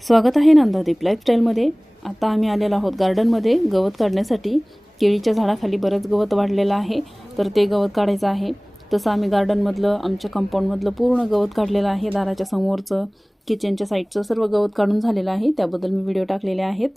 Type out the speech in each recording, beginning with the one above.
स्वागत आहे नंदादीप लाईफस्टाईलमध्ये आता आम्ही आलेलो आहोत गार्डनमध्ये गवत काढण्यासाठी केळीच्या झाडाखाली बरंच गवत वाढलेलं आहे. तर ते गवत काढायचं आहे. तसं आम्ही गार्डनमधलं आमच्या कंपाऊंडमधलं पूर्ण गवत काढलेलं आहे. दाराच्या समोरचं किचनच्या साईडचं सर्व गवत काढून झालेलं आहे. त्याबद्दल मी व्हिडिओ टाकलेले आहेत.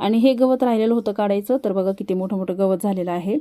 आणि हे गवत राहिलेलं होतं काढायचं. तर बघा किती मोठं मोठं गवत झालेलं आहे.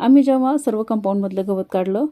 आम्ही जेव्हा सर्व कंपाऊंडमधलं गवत काढलं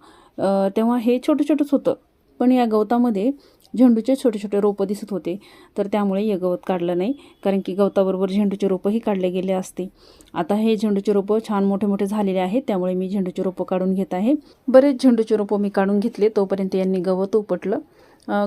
तेव्हा हे छोटं छोटंच होतं. पण या गवतामध्ये झेंडूचे छोटे छोटे रोपं दिसत होते. तर त्यामुळे हे गवत काढलं नाही. कारण की गवताबरोबर झेंडूचे रोपंही काढले गेले असते. आता हे झेंडूचे रोपं छान मोठे मोठे झालेले आहेत. त्यामुळे मी झेंडूचे रोपं काढून घेत आहे. बरेच झेंडूचे रोपं मी काढून घेतले. तोपर्यंत यांनी गवत उपटलं.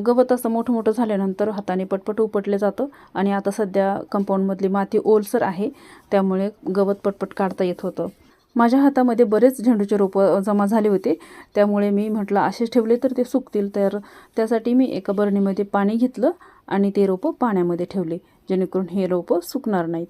गवत असं मोठं मोठं झाल्यानंतर हाताने पटपट उपटलं जातं. आणि आता सध्या कंपाऊंडमधली माती ओलसर आहे. त्यामुळे गवत पटपट काढता येत होतं. माझ्या हातामध्ये बरेच झेंडूचे रोपं जमा झाले होते. त्यामुळे मी म्हटलं असेच ठेवले तर ते सुकतील. तर त्यासाठी मी एका बरणीमध्ये पाणी घेतलं आणि ते रोपं पाण्यामध्ये ठेवले जेणेकरून हे रोपं सुकणार नाहीत.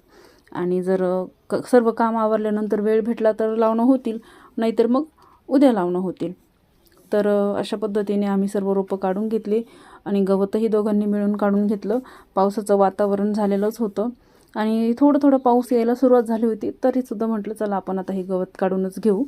आणि जर क सर्व काम आवरल्यानंतर वेळ भेटला तर लावणं होतील नाहीतर मग उद्या लावणं होतील. तर अशा पद्धतीने आम्ही सर्व रोपं काढून घेतली आणि गवतही दोघांनी मिळून काढून घेतलं. पावसाचं वातावरण झालेलंच होतं. आणि थोडं थोडं पाऊस यायला सुरुवात झाली होती तरीसुद्धा म्हटलं चला आपण आता हे गवत काढूनच घेऊ.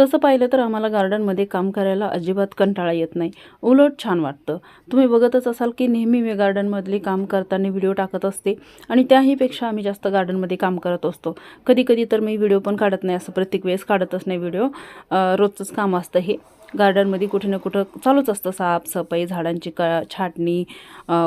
तसं पाहिलं तर आम्हाला गार्डनमध्ये काम करायला अजिबात कंटाळा येत नाही. उलट छान वाटतं. तुम्ही बघतच असाल की नेहमी मी गार्डनमधले काम करताना व्हिडिओ टाकत असते आणि त्याहीपेक्षा आम्ही जास्त गार्डनमध्ये काम करत असतो. कधी कधी तर मी व्हिडिओ पण काढत नाही असं प्रत्येक वेळेस काढतच नाही व्हिडिओ. रोजचंच काम असतं हे. गार्डनमध्ये कुठे ना कुठं चालूच असतं साफसफाई झाडांची क छाटणी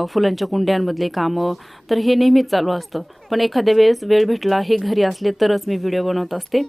फुलांच्या कुंड्यांमधले कामं. तर हे नेहमीच चालू असतं. पण एखाद्या वेळेस वेळ भेटला हे घरी असले तरच मी व्हिडिओ बनवत असते.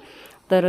तर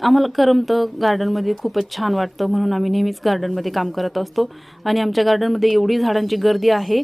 आम्हाला करमतं. गार्डनमध्ये खूपच छान वाटतं. म्हणून आम्ही नेहमीच गार्डनमध्ये काम करत असतो. आणि आमच्या गार्डनमध्ये एवढी झाडांची गर्दी आहे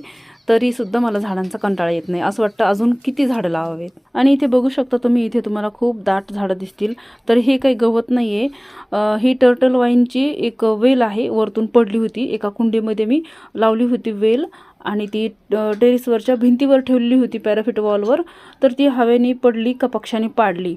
तरीसुद्धा मला झाडांचा कंटाळा येत नाही. असं वाटतं अजून किती झाडं लावावेत? आणि इथे बघू शकता तुम्ही इथे तुम्हाला खूप दाट झाडं दिसतील. तर हे काही गवत नाही आहे ही टर्टल वाईनची एक वेल आहे. वरतून पडली होती. एका कुंडीमध्ये मी लावली होती वेल. आणि ती टेरिसवरच्या टेरेसवरच्या भिंतीवर ठेवलेली होती पॅराफिट वॉलवर तर ती हवेने पडली का पक्षाने पाडली.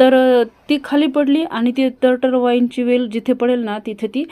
तर ती खाली पडली आणि ती टर्टल वाईनची वेल जिथे पडेल ना तिथे ती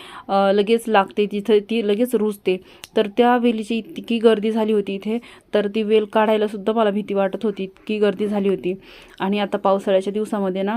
लगेच लागते तिथे ती लगेच रुजते. तर त्या वेलीची इतकी गर्दी झाली होती इथे तर ती वेल काढायला सुद्धा मला भीती वाटत होती इतकी गर्दी झाली होती. आणि आता पावसाळ्याच्या दिवसामध्ये ना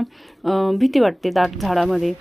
भीती वाटते दाट झाडामध्ये.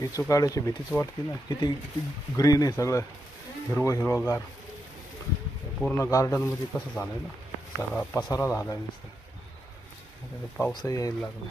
इचू काढायची भीतीच वाटते ना. किती ग्रीन आहे सगळं. हिरवं हिरवगार. पूर्ण गार्डनमध्ये कसं झालं आहे ना? सगळा पसारा झाला आहे नुसतं. पावसही यायला लागला.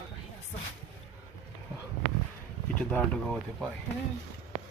इथे दाट गवत आहे पाय.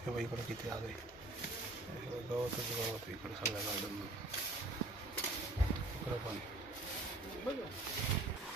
हे बघ इकडं किती आलं आहे गवतच गवत इकडं सगळ्या गार्डन इकडं पण.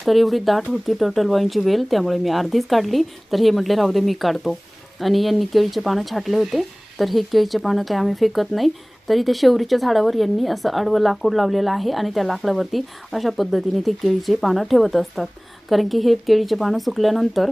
तर एवढी दाट होती टर्टल वाईनची वेल त्यामुळे मी अर्धीच काढली. तर हे म्हटले राहू दे मी काढतो. आणि यांनी केळीचे पानं छाटले होते. तर हे केळीचे पानं काय आम्ही फेकत नाही. तरी ते शेवरीच्या झाडावर यांनी असं आडवं लाकूड लावलेलं आहे आणि त्या लाकडावरती अशा पद्धतीने ते केळीचे पानं ठेवत असतात. कारण की हे केळीचे पानं सुकल्यानंतर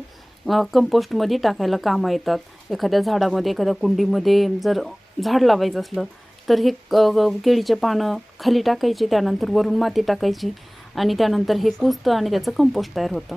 कंपोस्टमध्ये टाकायला कामं येतात. एखाद्या झाडामध्ये एखाद्या कुंडीमध्ये जर झाड लावायचं असलं तर हे क- केळीचे पानं खाली टाकायचे त्यानंतर वरून माती टाकायची आणि त्यानंतर हे कुजतं आणि त्याचं कंपोस्ट तयार होतं.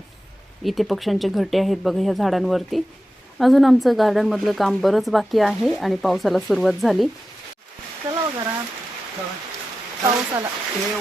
इथे पक्ष्यांचे घरटे आहेत बघा ह्या झाडांवरती. अजून आमचं गार्डनमधलं काम बरंच बाकी आहे आणि पावसाला सुरुवात झाली. चला जरा. पाऊस आला हे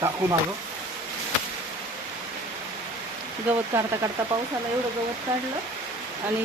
टाकून आलं आलो गवत काढता काढता पाऊस आला एवढं गवत काढलं आणि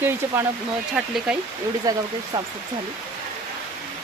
केळीचे पानं छाटले काही एवढी जागा वगैरे साफसूफ झाली.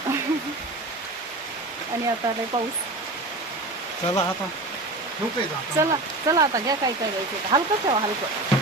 आणि आता आलाय पाऊस. चला आता? चला चला आता घ्या काय काय घ्यायचं हलकं ठेवा हलकं.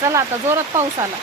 चला आता जोरात पाऊस आला.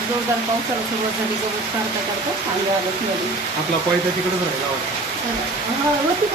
जोरदार पावसाला सुरुवात झाली गवत काढता काढता चांगलं आलं खाली. आपला पैसा तिकडेच राहिला. हा, वरती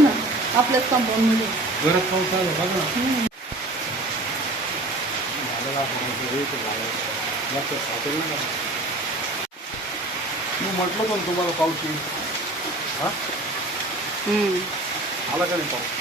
ना, आपल्याच कंपाऊंडमध्ये. घरात पाऊस आला बघा. ना मी म्हटलं पण तुम्हाला पाऊस येईल हा आला का नाही पाऊस?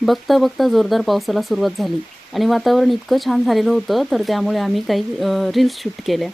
बघता बघता जोरदार पावसाला सुरुवात झाली. आणि वातावरण इतकं छान झालेलं होतं तर त्यामुळे आम्ही काही रील्स शूट केल्या.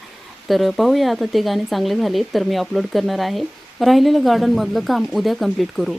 तर पाहूया आता ते गाणे चांगले झाले तर मी अपलोड करणार आहे. राहिलेलं गार्डनमधलं काम उद्या कंप्लीट करू.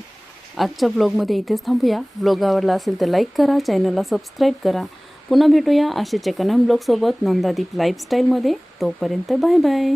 आजच्या ब्लॉगमध्ये इथेच थांबूया. ब्लॉग आवडला असेल तर लाईक करा चॅनलला सबस्क्राईब करा. पुन्हा भेटूया अशाच कनम ब्लॉगसोबत नंदादीप लाईफस्टाईलमध्ये तोपर्यंत बाय बाय.